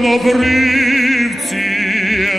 чорнобривці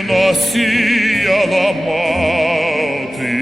насіяла мати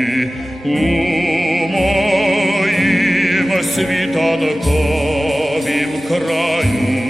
у моїм світанковім краю,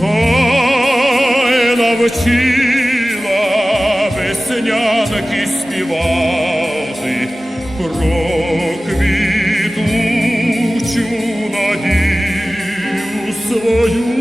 та навчила веснянки співати про квітучу надію свою.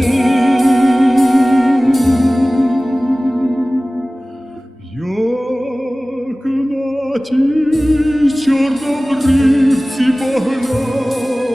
На ті чорнобривці погляну,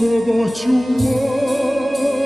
бачу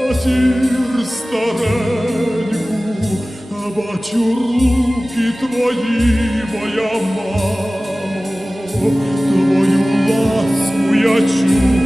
матір стареньку, бачу руки твої, моя мамо, твою ласку я чую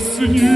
навесні.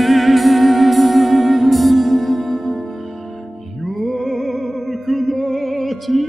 Як на ті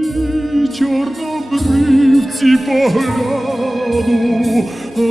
чорнобривці погляну,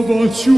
бачу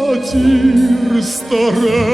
матір стареньку,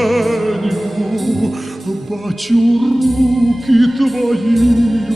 бачу руки твої,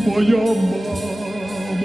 моя мамо,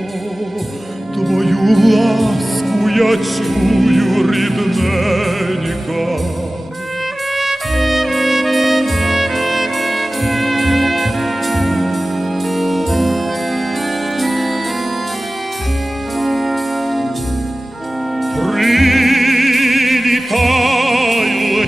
твою ласку я чую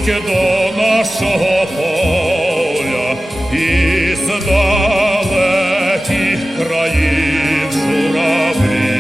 Прилітають до нашого поля із далеких країн журавлі,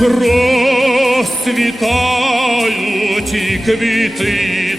розцвітають і квіти